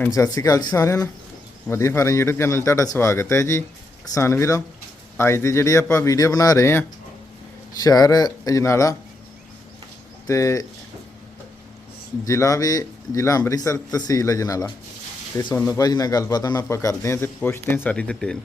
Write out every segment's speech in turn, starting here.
ਹਾਂਜੀ, ਸਤਿ ਸ਼੍ਰੀ ਅਕਾਲ ਜੀ ਸਾਰਿਆਂ ਨੂੰ। ਵਧੀਆ ਫਾਰਮ YouTube ਚੈਨਲ ਤੁਹਾਡਾ ਸਵਾਗਤ ਹੈ ਜੀ। ਕਿਸਾਨ ਵੀਰੋ, ਅੱਜ ਦੀ ਜਿਹੜੀ ਆਪਾਂ ਵੀਡੀਓ ਬਣਾ ਰਹੇ ਆ ਸ਼ਹਿਰ ਅਜਨਾਲਾ ਤੇ ਜ਼ਿਲ੍ਹਾ ਵੀ, ਜ਼ਿਲ੍ਹਾ ਅੰਮ੍ਰਿਤਸਰ ਤਹਿਸੀਲ ਅਜਨਾਲਾ। ਤੇ ਸੋਨੂ ਭਾਜੀ ਨਾਲ ਗੱਲਬਾਤ ਹੁਣ ਆਪਾਂ ਕਰਦੇ ਆ ਤੇ ਪੁੱਛਦੇ ਆ ਸਾਰੀ ਡਿਟੇਲ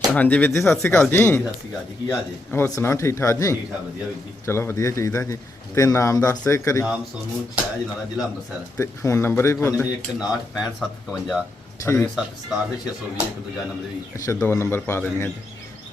ਹਾਂਜੀ ਵੀਰ ਜੀ ਸਤਿ ਸ਼੍ਰੀ ਅਕਾਲ ਜੀ। ਸਤਿ ਸ਼੍ਰੀ ਅਕਾਲ ਜੀ ਕੀ ਹਾਲ ਜੀ? ਹੋਰ ਸੁਣਾਓ ਠੀਕ ਠਾਕ ਜੀ? ਠੀਕ ਠਾਕ ਵਧੀਆ ਵੀਰ ਜੀ। ਚਲੋ ਵਧੀਆ ਚਾਹੀਦਾ ਜੀ। ਤੇ ਨਾਮ ਦੱਸ ਦਿਓ ਕਰੀ ਨਾਮ ਸੋਨੂੰ ਸ਼ਾਹ ਜਨਾਲਾ ਜ਼ਿਲ੍ਹਾ ਅੰਮ੍ਰਿਤਸਰ। ਤੇ ਫੋਨ ਨੰਬਰ ਵੀ ਬੋਲ ਦਿਓ। 91655757 ਠੀਕ। 767 ਇੱਕ ਦੂਜਾ ਨੰਬਰ ਵੀ। ਅੱਛਾ ਦੋ ਨੰਬਰ ਪਾ ਦੇਣੇ ਅੱਜ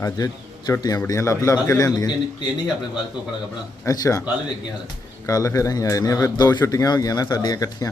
ਅੱਜ ਝੋਟੀਆਂ ਬੜੀਆਂ ਲੱਭ ਲੱਭ ਕੇ ਲਿਆਂਦੀਆਂ। ਤਿੰਨ ਤਿੰਨ ਹੀ ਆਪਣੇ ਕੋਲ ਟੋਕੜਾ ਕੱਪੜਾ ਅੱਛਾ। ਕੱਲ ਵੇਖੀਆਂ ਕੱਲ ਫਿਰ ਅਸੀਂ ਆਏ ਨਹੀਂ ਫਿਰ ਦੋ ਛੁੱਟੀਆਂ ਹੋ ਗਈਆਂ ਨਾ ਸਾਡੀਆਂ ਇਕੱਠੀਆਂ।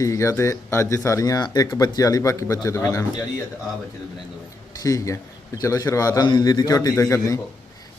ਠੀਕ ਆ ਤੇ ਅੱਜ ਸਾਰੀਆਂ ਇੱਕ ਬੱਚੇ ਵਾਲੀ ਬਾਕੀ ਬੱਚੇ ਤੋਂ ਬਿਨਾਂ। ਜਿਹੜੀ ਆ ਆ ਬੱਚੇ ਦੇ ਬਿਨਾਂ ਦੋ ਠੀਕ ਹੈ ਤੇ ਚਲੋ ਸ਼ੁਰੂਆਤ ਆ ਨੀਲੀ ਦੀ ਝੋਟੀ ਤੋਂ ਕਰਨੀ।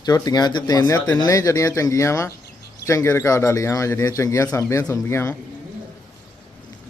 ਝੋਟੀਆਂ 'ਚ ਤਿੰਨ ਆ ਤਿੰਨੇ ਜਿਹੜੀਆਂ ਚੰਗੀਆਂ ਵਾ ਚੰਗੇ ਰਿਕਾਰਡ ਵਾਲੀਆਂ ਵਾ ਜਿਹੜੀਆਂ ਚੰਗੀਆਂ ਸਾਂਭੀਆਂ ਸੁੰਭੀਆਂ ਵਾ।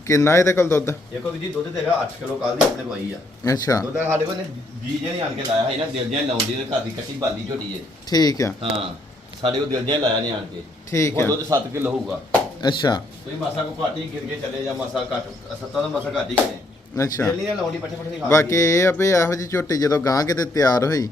ਕਿੰਨਾ ਇਹਦੇ ਕੋਲ ਦੁੱਧ? ਦੇਖੋ ਵੀ ਜੀ ਦੁੱਧ ਤੇਰਾ 8 ਕਿਲੋ ਕੱਲ ਦੀ ਆਪਣੇ ਕੋਲ ਆ। ਅੱਛਾ। ਦੁੱਧ ਸਾਡੇ ਕੋਲ ਨੇ ਬੀਜ ਨਹੀਂ ਆਣ ਕੇ ਲਾਇਆ ਹੈ ਨਾ ਦਿਲ ਜਿਹਾ ਲਾਉਂਦੀ ਨੇ ਘਰ ਦੀ ਕੱਟੀ ਬਾਲੀ ਝੋਟੀ ਹੈ ਠੀਕ ਆ। ਹਾਂ ਸਾਡੇ ਕੋਲ ਦਿਲ ਜਿਹਾ ਲਾਇਆ ਨਹੀਂ ਆਣ ਕੇ। ਠੀਕ ਉਹ ਦੁੱਧ 7 ਕਿਲੋ ਹੋਊਗਾ। ਅੱਛਾ। ਕੋਈ ਮਾਸਾ ਕੋ ਘਾਟੀ ਗਿਰ ਕੇ ਚੱਲੇ ਜਾਂ ਮਾਸਾ ਘੱਟ ਸੱਤਾਂ ਦਾ ਮਾਸਾ ਘਾਟੀ ਗਏ ਅੱਛਾ। ਜੱਲੀਆਂ ਲਾਉਣੀ ਪੱਠੇ ਪੱਠੇ ਨਹੀਂ ਬਾਕੀ ਇਹ ਆ ਵੀ ਇਹੋ ਜਿਹੀ ਝੋਟੀ ਜਦੋਂ ਗਾਂ ਕਿਤੇ ਤਿਆਰ ਹੋਈ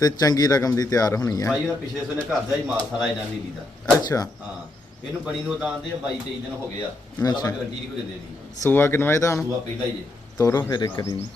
ਤੇ ਚੰਗੀ ਰਕਮ ਦੀ ਤਿਆਰ ਹੋਣੀ ਆ। ਭਾਈ ਉਹਦਾ ਪਿਛਲੇ ਸੋਨੇ ਘਰ ਦਾ ਹੀ ਮਾਲ ਸਾਰਾ ਇਹਨਾਂ ਨੀਲੀ ਦਾ ਅੱਛਾ। ਹਾਂ ਇਹਨੂੰ ਬਣੀ ਨੂੰ ਤਾਂ ਆ 22 23 ਦਿਨ ਹੋ ਗਏ ਆ। ਅੱਛਾ। ਅੱਛਾ ਗਰੰਟੀ ਨਹੀਂ ਕੋਈ ਦੇ ਦੀ ਸੂਆ ਕਿਨਵਾ ਇਹਦਾ ਹੁਣ ਸੂਆ ਪਹਿਲਾਂ ਹੀ ਜੇ। ਤੋਰੋ ਫਿਰ ਇੱਕ ਵਾਰੀ ਨੂੰ।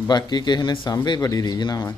ਬਾਕੀ ਕਿਸੇ ਨੇ ਸਾਂਭੇ ਬੜੀ ਰੀਝ ਨਾ ਵਾ।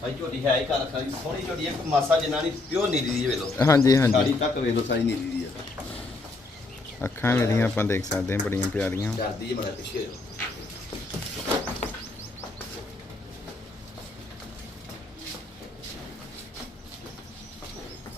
ਭਾਈ ਝੋਟੀ ਹੈ ਹੀ ਘਰ ਖਾਲੀ ਸੋਹਣੀ ਝੋਟੀ ਹੈ ਕੋਈ ਮਾਸਾ ਜਿੰਨਾ ਨਹੀਂ ਪਿਓ ਨੀਲੀ ਦੀ ਵੇਲੋ ਹਾਂਜੀ ਹਾਂਜੀ। ਤੱਕ ਵੇਲੋ ਸਾਰੀ ਨੀਲੀ ਦੀ ਆ ਅੱਖਾਂ ਮੇਰੀਆਂ ਆਪਾਂ ਦੇਖ ਸਕਦੇ ਹਾਂ ਬੜੀਆਂ ਪਿਆਰੀਆਂ। ਡਰਦੀ ਹੈ ਮੜਾ ਪਿੱਛੇ।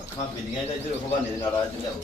ਅੱਖਾਂ ਪਿੰਡੀਆਂ ਇਹਦਾ ਇੱਧਰ ਬਾਨੇ ਦੇ ਨਾੜਾ ਇੱਧਰ ਲਿਆਓ।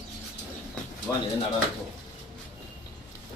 ਬਾਨੇ ਦੇ ਨਾੜਾ ਵੇਖੋ।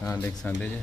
ਹਾਂ ਦੇਖ ਸਕਦੇ ਜੇ।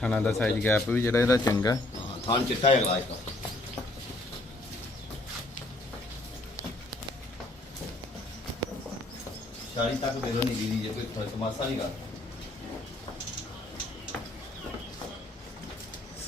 ਥਣਾ ਦਾ ਸਾਈਜ਼ ਗੈਪ ਵੀ ਜਿਹੜਾ ਇਹਦਾ ਚੰਗਾ। ਹਾਂ ਥਾਣ ਚਿੱਟਾ ਹੈ ਦਾ। ਸ਼ਾੜੀ ਤੱਕ ਦੇ ਲੋ ਨੀਲੀ ਦੀ ਜੇ ਕੋਈ ਫ਼ਰਕ ਮਾਸਾ ਨਹੀਂ ਗਾ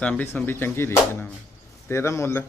ਸਾਂਭੀ ਸੰਭੀ ਚੰਗੀ ਰੀਝ ਨਾ। ਤੇ ਇਹਦਾ ਮੁੱਲ?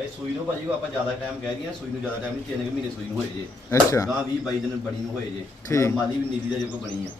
ਇਹ ਸੂਈ ਨੂੰ ਭਾਜੀ ਉਹ ਆਪਾਂ ਜ਼ਿਆਦਾ ਟਾਈਮ ਕਹਿ ਗਏ ਆ ਸੂਈ ਨੂੰ ਜ਼ਿਆਦਾ ਟਾਈਮ ਨਹੀਂ ਤਿੰਨ ਕੁ ਮਹੀਨੇ ਸੂਈ ਨੂੰ ਹੋਏ ਜੇ। ਅੱਛਾ। ਗਾਂ 20 22 ਦਿਨ ਬਣੀ ਨੂੰ ਹੋਏ ਜੇ। ਠੀਕ। ਮਾਲੀ ਵੀ ਨੀਲੀ ਦਾ ਜੋ ਕੋ ਬਣੀ ਆ।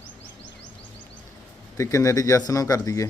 ਤੇ ਕਿੰਨੇ ਦੀ ਜੱਸ ਨੂੰ ਕਰ ਦਈਏ?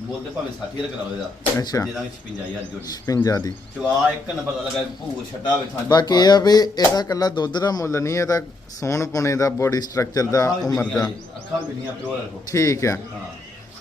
ਬੋਲਦੇ ਭਾਵੇਂ 60 ਰੁਪਏ ਕਰਾ ਲਓ ਇਹਦਾ ਅੱਛਾ। ਜਿਹਦਾ 55000 ਜੋੜੀ 56 ਦੀ ਚਵਾ ਇੱਕ ਨੰਬਰ ਦਾ ਲਗਾ ਭੂਰ ਛੱਡਾ ਥਾਂ ਬਾਕੀ ਇਹ ਆ ਵੀ ਇਹਦਾ ਕੱਲਾ ਦੁੱਧ ਦਾ ਮੁੱਲ ਨਹੀਂ ਇਹਦਾ ਸੋਹਣ ਪੁਣੇ ਦਾ ਬੋਡੀ ਸਟਰਕਚਰ ਦਾ ਉਮਰ ਦਾ। ਅੱਖਾਂ ਬਿਲੀਆਂ ਪਿਓਰ ਰੱਖੋ ਠੀਕ ਆ। ਹਾਂ।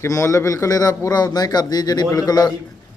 ਕਿ ਮੁੱਲ ਬਿਲਕੁਲ ਇਹਦਾ ਪੂਰਾ ਉਦਾਂ ਹੀ ਕਰਦੀ ਜਿਹੜੀ ਮੁੱਲ ਬਿਲਕੁਲ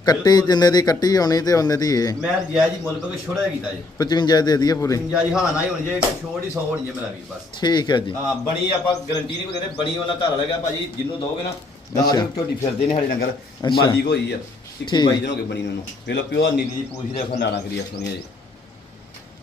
ਕੱਟੀ ਜਿੰਨੇ ਦੀ ਕੱਟੀ ਹੋਣੀ ਤੇ ਉਹਨੇ ਦੀ ਇਹ। ਮੈਂ ਜਾਇਜ਼ ਹੀ ਮੁੱਲ ਕੋ ਛੋੜਿਆ ਕੀਤਾ ਜੀ। 55 ਦੇ ਦਈਏ ਪੂਰੀ। ਪੰਜਾ ਜੀ ਹਾਂ ਨਾ ਹੀ ਹੋਣੀ ਜੇ ਛੋੜ ਹੀ ਸੌ ਹੋਣੀ ਜੇ ਮੇਰਾ ਵੀ ਬਸ। ਠੀਕ ਹੈ ਜੀ। ਹਾਂ ਬਣੀ ਆਪਾਂ ਗਾਰੰਟੀ ਨਹੀਂ ਕੋਈ ਬਣੀ ਉਹਨਾਂ ਘਰ ਵਾਲਾ ਗਿਆ ਭਾਜੀ ਜਿੰਨੂੰ ਦੋਗੇ ਨਾ ਹੀ ਝੋਟੀ ਫਿਰਦੇ ਨੇ ਸਾਡੇ ਅੱਛਾ। ਮਾਲੀ ਹੋਈ ਆ। ਠੀਕ। 21 22 ਦਿਨ ਹੋ ਗਏ ਬਣੀ ਨੂੰ। ਵੇਲੋ ਪਿਓਰ ਨੀਲੀ ਦੀ ਪੂਛ ਦੇ ਫੰਡਾਣਾ ਕਰੀ ਸੁਣੀਏ ਜੀ।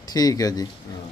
ਠੀਕ ਹੈ ਜੀ।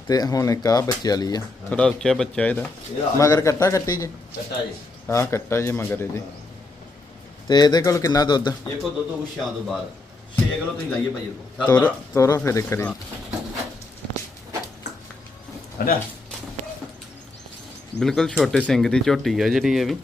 ਤੇ ਹੁਣ ਇੱਕ ਆ ਬੱਚੇ ਵਾਲੀ ਆ। ਥੋੜਾ ਉੱਚਾ ਬੱਚਾ ਇਹਦਾ। ਇਹਦਾ ਮਗਰ ਕੱਟਾ ਕੱਟੀ ਜੀ? ਕੱਟਾ ਜੀ। ਆਹ ਕੱਟਾ ਜੀ ਮਗਰ ਇਹਦੇ। ਤੇ ਇਹਦੇ ਕੋਲ ਕਿੰਨਾ ਦੁੱਧ? ਦੇਖੋ ਦੁੱਧ ਉਹ ਸ਼ਾਂ ਤੋਂ ਬਾਅਦ। 6 ਕਿਲੋ ਤੁਸੀਂ ਲਾਈਏ ਭਾਈ ਇਹਨੂੰ ਤੋਰੋ ਤੋਰੋ ਫਿਰ ਇੱਕ ਵਾਰੀ। ਹਨਾ? ਬਿਲਕੁਲ ਛੋਟੇ ਸਿੰਘ ਦੀ ਝੋਟੀ ਆ ਜਿਹੜੀ ਇਹ ਵੀ।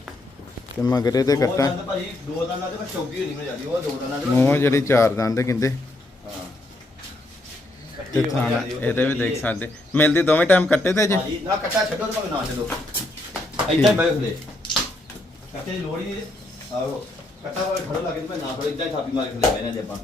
ਤੇ ਮਗਰ ਦੋ ਕੱਟਾ। ਦੰਦ ਭਾਜੀ ਦੋ ਦੰਦਾਂ ਦੇ ਮੈਂ ਚੌਕੀ ਹੋਣੀ ਮੈਂ ਜਾਂਦੀ ਉਹ ਦੋ ਦੰਦਾਂ ਦੇ ਮੂੰਹ ਜਿਹੜੀ ਚਾਰ ਦੰਦ ਕਹਿੰਦੇ। ਹਾਂ। ਤੇ ਥਾਣਾ ਇਹਦੇ ਵੀ ਦੇਖ ਸਕਦੇ। ਮਿਲਦੀ ਦੋਵੇਂ ਟਾਈਮ ਕੱਟੇ ਤੇ ਜੀ ਭਾਜੀ ਨਾ ਕੱਟਾ ਛੱਡੋ ਤੇ ਭਾਵੇਂ ਨਾ ਛੱਡੋ। ਐਦਾਂ ਹੀ ਬੈਠ ਲੈ ਕੱਟੇ ਦੀ ਲੋੜ ਹੀ ਨਹੀਂ ਆਹੋ ਕੱਟਾ ਵਾਲੇ ਖੜੋ ਲੱਗੇ ਤੇ ਮੈਂ ਨਾ ਖੜੋ ਇਦਾਂ ਥਾਪੀ ਮਾਰ ਕੇ ਲੈ ਬੈਣਾ ਜੇ ਆਪਾਂ।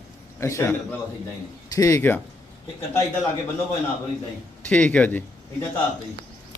ਅੱਛਾ। ਮੇਰਾ ਭਰਾ ਬਸ ਇਦਾਂ ਹੀ ਠੀਕ ਆ। ਤੇ ਕੱਟਾ ਇਦਾਂ ਲਾਗੇ ਬੰਨੋ ਭਾਵੇਂ ਨਾ ਬੰਨੋ ਇਦਾਂ ਹੀ। ਠੀਕ ਆ ਜੀ। ਇਦਾਂ ਧਾਰ ਤੇ।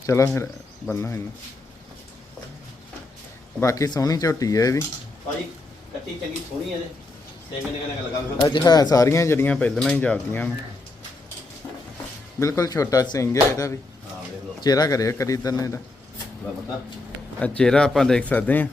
ਚਲੋ ਫਿਰ ਬੰਨੋ ਇਹਨੂੰ। ਬਾਕੀ ਸੋਹਣੀ ਝੋਟੀ ਹੈ ਇਹ ਵੀ। ਭਾਜੀ ਕੱਟੀ ਚੰਗੀ ਸੋਹਣੀ ਹੈ ਜੇ ਸਿੰਘ ਨੇ ਕਹਿੰਦਾ ਲਗਾ ਵੇਖੋ। ਅੱਜ ਹੈ ਸਾਰੀਆਂ ਜਿਹੜੀਆਂ ਪਹਿਲਾਂ ਹੀ ਜਾਪਦੀਆਂ ਵਾ। ਬਿਲਕੁਲ ਛੋਟਾ ਸਿੰਘ ਹੈ ਇਹਦਾ ਵੀ। ਹਾਂ ਵੇਖ ਲਓ। ਚਿਹਰਾ ਕਰਿਓ ਕਰੀ ਇਧਰ ਨੇ ਇਹਦਾ। ਪਤਾ। ਆ ਚਿਹਰਾ ਆਪਾਂ ਦੇਖ ਸਕਦੇ ਹਾਂ।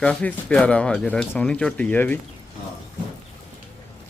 ਕਾਫੀ ਪਿਆਰਾ ਵਾ ਜਿਹੜਾ ਸੋਹਣੀ ਝੋਟੀ ਹੈ ਵੀ। ਹਾਂ।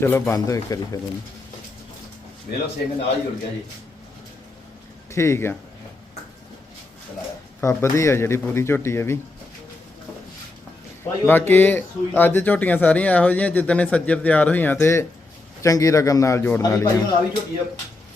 ਚਲੋ ਬੰਦ ਹੋਏ ਕਰੀ ਫਿਰ ਇਹਨੂੰ। ਵੇਖ ਲਓ ਸਿੰਘ ਨਾਲ ਹੀ ਜੁੜ ਗਿਆ ਜੀ। ਠੀਕ ਆ। ਫੱਬਦੀ ਆ ਜਿਹੜੀ ਪੂਰੀ ਝੋਟੀ ਹੈ ਵੀ। ਬਾਕੀ ਅੱਜ ਝੋਟੀਆਂ ਸਾਰੀਆਂ ਇਹੋ ਜਿਹੀਆਂ ਜਿੱਦਣ ਇਹ ਸੱਜਰ ਤਿਆਰ ਹੋਈਆਂ ਤੇ ਚੰਗੀ ਰਕਮ ਨਾਲ ਜੋੜਨ ਵਾਲੀਆਂ। ਹੁਣ ਆ ਵੀ ਝੋਟੀ ਆ।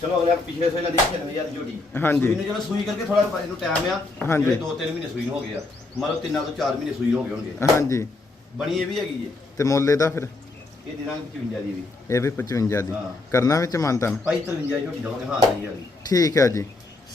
ਚਲੋ ਅਗਲੇ ਪਿਛਲੇ 9000 ਦੀ ਝੋਟੀ। ਹਾਂਜੀ। ਸੂਈ ਨੂੰ ਚਲੋ ਸੂਈ ਕਰਕੇ ਥੋੜਾ ਇਹਨੂੰ ਟਾਈਮ ਆ। ਹਾਂਜੀ। ਜਿਹੜੇ 2-3 ਮਹੀਨੇ ਸੂਈ ਹੋ ਗਏ ਆ। ਤਿੰਨਾਂ ਤੋਂ 4 ਮਹੀਨੇ ਸੂਈ ਹੋ ਗਏ ਹੋਣਗੇ। ਹਾਂਜੀ। ਬਣੀ ਇਹ ਵੀ ਹੈਗੀ ਜੀ। ਤੇ ਮੁੱਲ ਇਹਦਾ ਫਿਰ? ਇਹ ਦਿਨਾਂ 55 ਦੀ ਵੀ। ਇਹ ਵੀ 55 ਦੀ। ਹਾਂ। ਕਰਨਾ ਵਿੱਚ ਮੰਨਤਨ ਭਾਈ 53 ਝੋਟੀ ਦਵਾਂਗੇ ਹਾਂ ਨਹੀਂ ਹੈਗੀ। ਠੀਕ ਹੈ ਜੀ।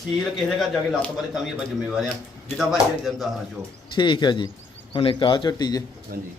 ਸੀਲ ਕਿਸੇ ਦੇ ਘਰ ਜਾ ਕੇ ਲੱਤ ਮਾਰੇ ਤਾਂ ਵੀ ਆਪਾਂ ਜ਼ਿੰਮੇਵਾਰ ਆ। ਜਿੱਦਾਂ ਭਾਜੀ ਨੇ ਦਿੰਦਾ ਹਾਂ ਜੋ। ਠੀਕ ਹੈ ਜੀ। ਹੁਣ ਇੱਕ ਆ ਝੋਟੀ ਜੇ। ਹਾਂਜੀ।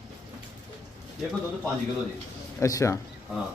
ਦੇਖੋ ਦੁੱਧ 5 ਕਿਲੋ ਜੀ। ਅੱਛਾ। ਹਾਂ।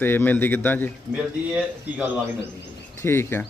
ਤੇ ਮਿਲਦੀ ਕਿੱਦਾਂ ਜੀ? ਮਿਲਦੀ ਹੈ ਟੀਕਾ ਲਵਾ ਕੇ ਮਿਲਦੀ ਹੈ ਠੀਕ ਹੈ।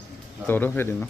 ਤੋਰੋ ਫਿਰ ਇਹਨੂੰ।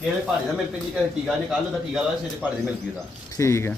ਕਿਹੜੇ ਭਾੜੇ ਦਾ ਮਿਲ ਪੈਂਦੀ ਕਿ ਟੀਕਾ ਨੇ ਕੱਲ ਦਾ ਟੀਕਾ ਲਾਇਆ ਸਿਰੇ ਭਾੜੇ ਦੇ ਮਿਲ ਗਈ ਉਹਦਾ। ਠੀਕ ਹੈ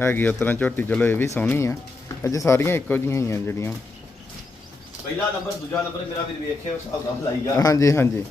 ਹੈਗੀ ਉਸ ਤਰ੍ਹਾਂ ਝੋਟੀ ਚਲੋ ਇਹ ਵੀ ਸੋਹਣੀ ਆ। ਅੱਜ ਸਾਰੀਆਂ ਇੱਕੋ ਜਿਹੀਆਂ ਹੀ ਆ ਜਿਹੜੀਆਂ। ਪਹਿਲਾ ਨੰਬਰ ਦੂਜਾ ਨੰਬਰ ਮੇਰਾ ਵੀਰ ਵੇਖਿਆ ਉਸ ਹਿਸਾਬ ਨਾਲ ਲਾਈ ਜਾ। ਹਾਂਜੀ ਹਾਂਜੀ।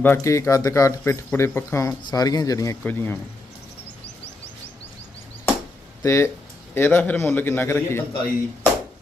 ਬਾਕੀ ਕੱਦ ਕਾਠ ਪਿੱਠ ਪੁੜੇ ਪੱਖਾਂ ਸਾਰੀਆਂ ਜਿਹੜੀਆਂ ਇੱਕੋ ਜਿਹੀਆਂ ਵਾਂ। ਤੇ ਇਹਦਾ ਫਿਰ ਮੁੱਲ ਕਿੰਨਾ ਕੁ ਰੱਖੀਏ? 45 ਦੀ।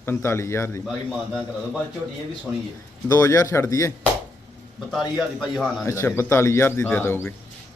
45000 ਦੀ। ਬਾਕੀ ਮਾਨਦਾਨ ਕਰਾ ਦੋ ਬਾਅਦ ਝੋਟੀ ਇਹ ਵੀ ਸੋਹਣੀ ਹੈ 2000 ਛੱਡ ਦਈਏ? 42000 ਦੀ ਭਾਜੀ ਹਾਂ ਨਾ ਅੱਛਾ 42000 ਦੀ ਦੇ। ਦੋਗੇ।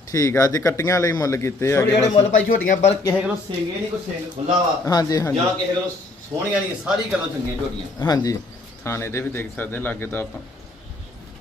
ਠੀਕ ਆ ਅੱਜ ਕੱਟੀਆਂ ਲਈ ਮੁੱਲ ਕੀਤੇ ਛੋਟੇ ਜਿਹੜੇ ਬਸ। ਮੁੱਲ ਭਾਈ ਝੋਟੀਆਂ ਪਰ ਕਿਸੇ ਕੋਲ ਸਿੰਗੇ ਨਹੀਂ ਕੋਈ ਸਿੰਘ ਖੁੱਲਾ ਵਾ। ਹਾਂਜੀ ਹਾਂਜੀ। ਜਾਂ ਕਿਸੇ ਕੋਲ ਸੋਹਣੀਆਂ ਨਹੀਂ ਸਾਰੀ ਗੱਲੋਂ ਚੰਗੀਆਂ ਝੋਟੀਆਂ। ਹਾਂਜੀ। ਥਾਣੇ ਦੇ ਵੀ ਦੇਖ ਸਕਦੇ ਲਾਗੇ ਤਾਂ ਆਪਾਂ।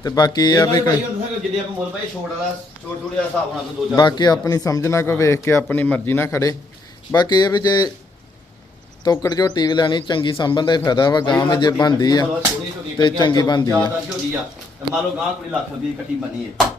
ਤੇ ਬਾਕੀ ਇਹ ਆ ਵੀ ਕੋਈ- ਜਿਹੜੇ ਆਪਾਂ ਮੁੱਲ ਭਾਈ ਛੋਟ ਵਾਲਾ ਛੋਟ ਛੋਟ ਦਾ ਹਿਸਾਬ ਨਾਲ ਦੋ ਚਾਰ ਬਾਕੀ ਆਪਣੀ ਸਮਝ ਨਾਲ ਕੋ ਵੇਖ ਕੇ ਆਪਣੀ ਮਰਜ਼ੀ ਨਾਲ ਖੜੇ। ਬਾਕੀ ਇਹ ਵੀ ਜੇ ਤੋਕੜ ਝੋਟੀ ਵੀ ਲੈਣੀ ਚੰਗੀ ਸੰਭਣ ਦਾ ਹੀ ਫਾਇਦਾ ਵਾ ਗਾਂ ਵਿੱਚ ਜੇ ਬਣਦੀ ਆ ਤੇ ਚੰਗੀ ਬਣਦੀ ਆ। ਤੇ ਮੰਨ ਲਓ ਗਾਂ ਕੋਈ ਲੱਖ ਰੁਪਏ ਇਕੱਠੀ ਬਣੀ ਹੈ